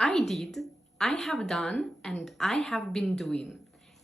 I did, I have done and I have been doing.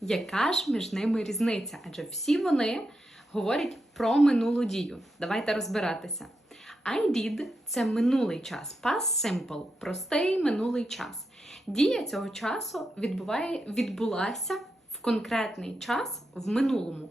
Яка ж між ними різниця? Адже всі вони говорять про минулу дію. Давайте розбиратися. I did – це минулий час, past simple, простий минулий час. Дія цього часу відбуває, відбулася в конкретний час в минулому.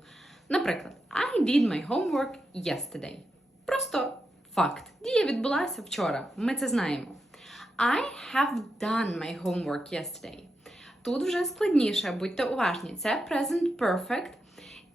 Наприклад, I did my homework yesterday. Просто факт. Дія відбулася вчора. Ми це знаємо. I have done my homework yesterday. Тут вже складніше, будьте уважні. Це present perfect.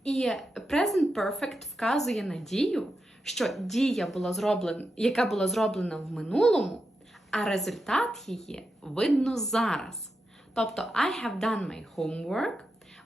І present perfect вказує на дію, що дія була зроблена, яка була зроблена в минулому, а результат її видно зараз. Тобто I have done my homework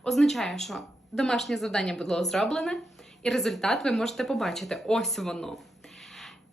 означає, що домашнє завдання було зроблене, і результат ви можете побачити. Ось воно.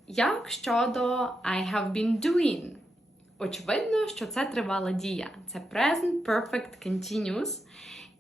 Як щодо I have been doing? Очевидно, що це тривала дія. Це present perfect continuous.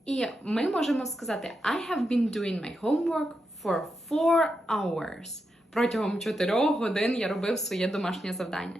І ми можемо сказати I have been doing my homework for 4 hours. Протягом 4 годин я робив своє домашнє завдання.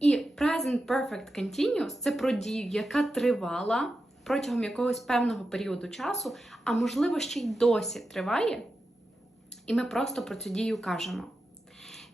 І present perfect continuous це про дію, яка тривала протягом якогось певного періоду часу, а можливо ще й досі триває. І ми просто про цю дію кажемо.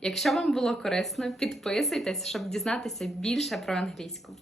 Якщо вам було корисно, підписуйтесь, щоб дізнатися більше про англійську.